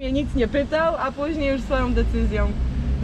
Mnie nic nie pytał, a później już swoją decyzją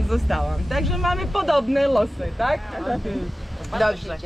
zostałam. Także mamy podobne losy, tak? Dobrze.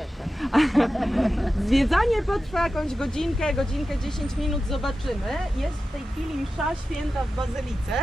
Zwiedzanie potrwa jakąś godzinkę, godzinkę 10 minut, zobaczymy. Jest w tej chwili msza święta w Bazylice.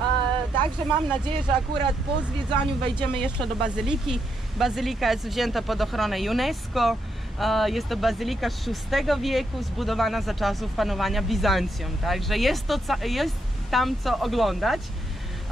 E, Także mam nadzieję, że akurat po zwiedzaniu wejdziemy jeszcze do bazyliki. Bazylika jest wzięta pod ochronę UNESCO. E, Jest to bazylika z VI wieku, zbudowana za czasów panowania Bizancjum. Także jest, to, jest tam co oglądać.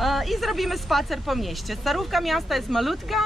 E, I zrobimy spacer po mieście. Starówka miasta jest malutka,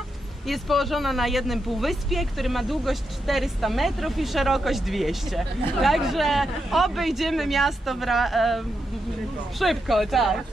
jest położona na jednym półwyspie, który ma długość 400 metrów i szerokość 200. Także obejdziemy miasto wra- e, szybko, tak.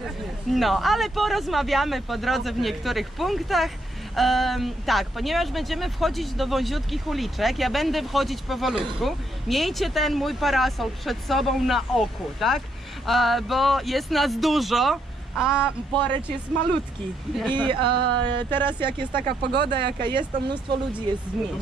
No, ale porozmawiamy po drodze w niektórych punktach. Em, tak, ponieważ będziemy wchodzić do wąziutkich uliczek, ja będę wchodzić powolutku. Miejcie ten mój parasol przed sobą na oku, tak? E, bo jest nas dużo, a poręcz jest malutki. I e, teraz jak jest taka pogoda, jaka jest, to mnóstwo ludzi jest w mieście.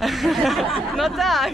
No tak.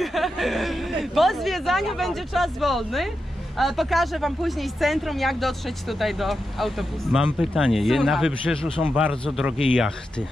Po zwiedzaniu będzie czas wolny. Pokażę Wam później z centrum, jak dotrzeć tutaj do autobusu. Mam pytanie. Je- Na Słucham. wybrzeżu są bardzo drogie jachty.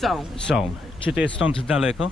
Są, Są. Czy to jest stąd daleko?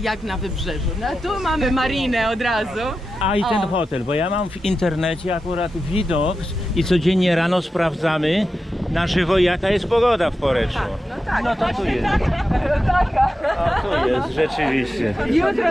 Jak na wybrzeżu. No, tu mamy marinę od razu. A i ten O. hotel, bo ja mam w internecie akurat widok i codziennie rano sprawdzamy na żywo jaka jest pogoda w Poreczu. No tak, No to tu jest. taka. A tu jest, rzeczywiście. Jutro,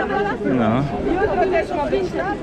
No. jutro też ma być tak.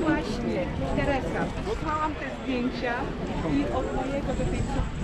Właśnie, Teresa, wysłałam te zdjęcia i od mojego do tej córki.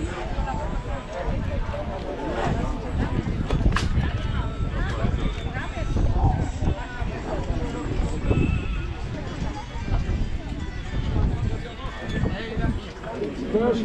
Pois.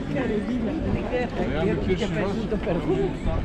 Fica perto da pergunta.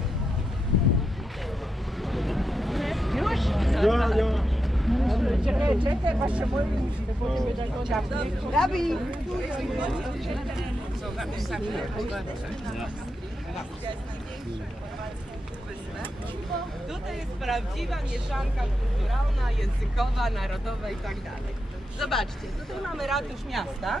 Tutaj jest prawdziwa mieszanka kulturalna, językowa, narodowa i tak dalej. Zobaczcie, tutaj mamy ratusz miasta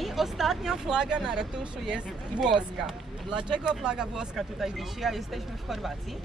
i ostatnia flaga na ratuszu jest włoska. Dlaczego flaga włoska tutaj wisi, a jesteśmy w Chorwacji?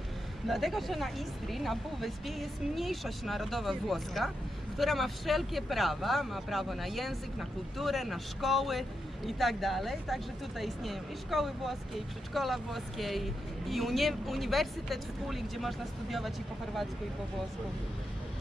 Dlatego, że na Istrii, na Półwyspie jest mniejszość narodowa włoska, która ma wszelkie prawa, ma prawo na język, na kulturę, na szkoły i tak dalej. Także tutaj istnieją i szkoły włoskie, i przedszkola włoskie, i, i unie, uniwersytet w Puli, gdzie można studiować i po chorwacku, i po włosku.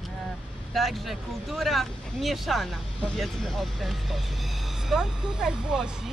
E, Także kultura mieszana, powiedzmy w ten sposób. Skąd tutaj Włosi?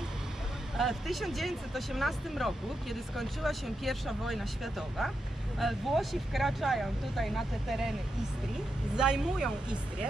E, W 1918 roku, kiedy skończyła się pierwsza wojna światowa, e, Włosi wkraczają tutaj na te tereny Istrii, zajmują Istrię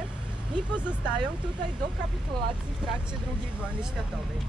i pozostają tutaj do kapitulacji w trakcie II wojny światowej.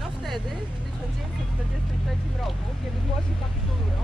No wtedy, w 1943 roku, kiedy Włosi kapitulują,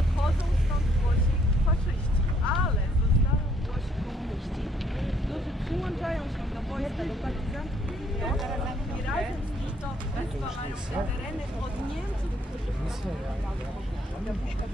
odchodzą stąd Włosi faszyści, ale zostają Włosi komuniści, którzy przyłączają się do wojska, do partyzantów i razem te tereny od Niemców, którzy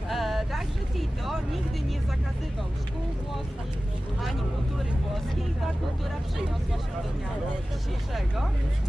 E, także Tito nigdy nie zakazywał szkół włoskich ani kultury włoskiej. Ta kultura przeniosła się do dnia dzisiejszego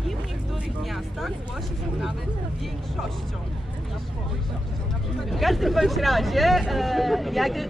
i w niektórych miastach Włosi są nawet większością. W każdym bądź razie, e, jak e,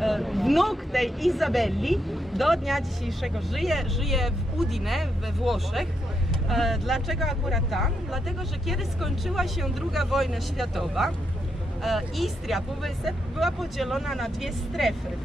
e, wnuk tej Izabelli do dnia dzisiejszego żyje, żyje w Udine we Włoszech. E, Dlaczego akurat tam? Dlatego, że kiedy skończyła się II wojna światowa, e, Istria była podzielona na dwie strefy.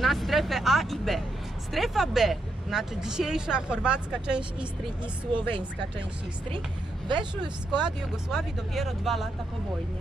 Na strefę A i B. Strefa B, znaczy dzisiejsza chorwacka część Istrii i słoweńska część Istrii, weszły w skład Jugosławii dopiero dwa lata po wojnie.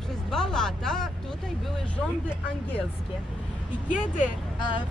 Przez dwa lata tutaj były rządy angielskie. I kiedy e,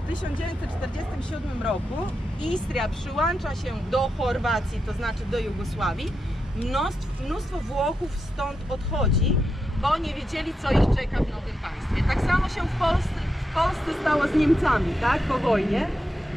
w 1947 roku Istria przyłącza się do Chorwacji, to znaczy do Jugosławii, mnóstwo, mnóstwo Włochów stąd odchodzi, bo nie wiedzieli, co ich czeka w nowym państwie. Tak samo się w Polsce, w Polsce stało z Niemcami, tak, po wojnie.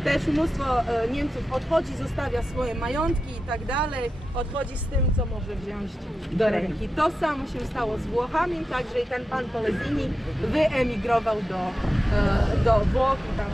Też mnóstwo e, Niemców odchodzi, zostawia swoje majątki i tak dalej, odchodzi z tym, co może wziąć do ręki. To samo się stało z Włochami, także i ten pan Polezini wyemigrował do, e, do Włoch i tam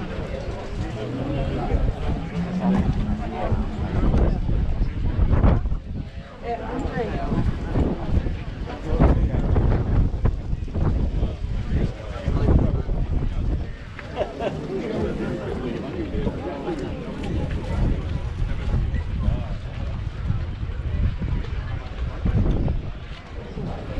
E,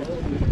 Andrzeja. non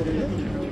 Obrigado.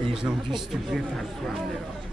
Et ils ont distribué Europe.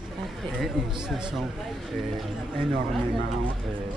Et ils se sont euh, énormément euh,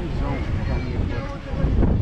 ils ont gagné beaucoup.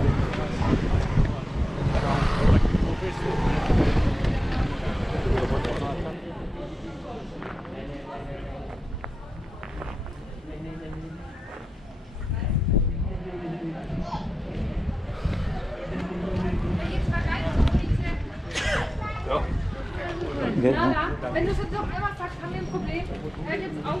Nala, wenn du es jetzt noch einmal sagst, haben wir ein Problem. Hör jetzt auf.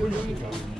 Różne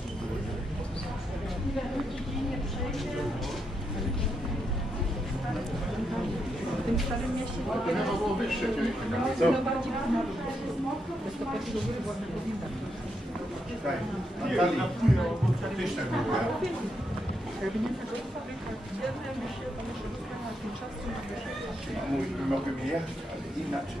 Mój mogłem jechać, ale inaczej.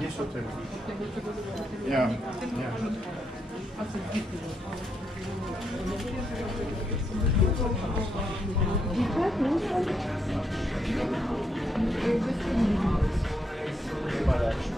Nie są te Ja, ja. Te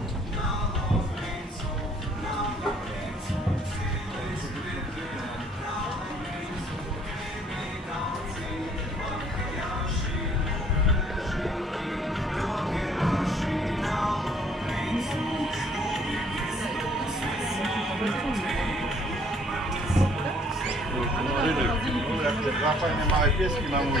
пески на мой.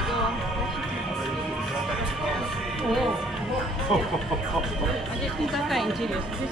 О! А здесь не такая интересная. Здесь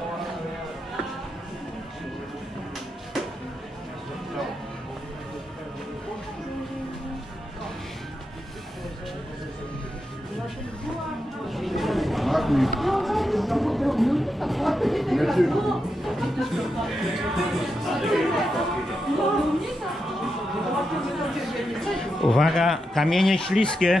kamienie śliskie.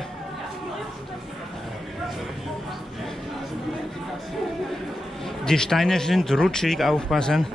Die Steine sind rutschig, aufpassen.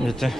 Bitte.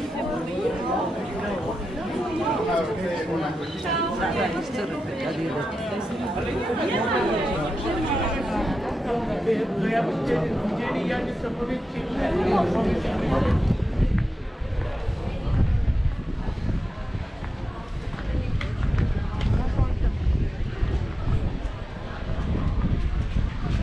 warten,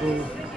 Gracias.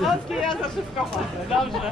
Wir ja za wąskie, ja za szybko chodzę. Dobrze.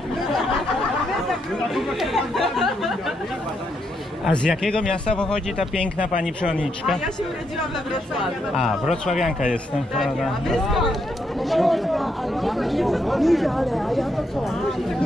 A z jakiego miasta pochodzi ta piękna pani przewodniczka? A ja się urodziłam we Wrocławiu. A, wrocławianka jestem. prawda? A wy skąd?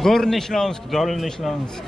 Górny Śląsk, Dolny Śląsk.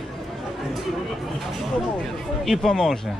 I Pomorze.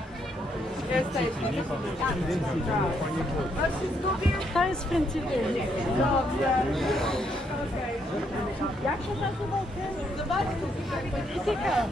To jest Francjuszka. Dobrze. Jak się nazywał ten? Zobaczcie. Polityka.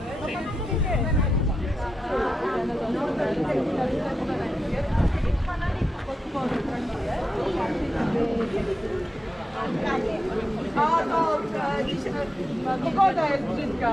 A e, dzisiaj, pogoda jest brzydka.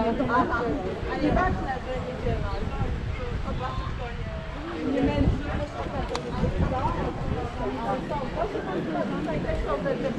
A nieważne, że niedziela. Zobaczyć to nie, nie męczy. Tutaj też są te, te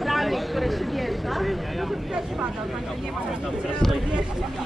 które się wiesza. Też pada, także nie ma nic.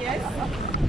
Jest.